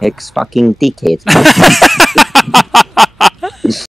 Ex fucking dickhead.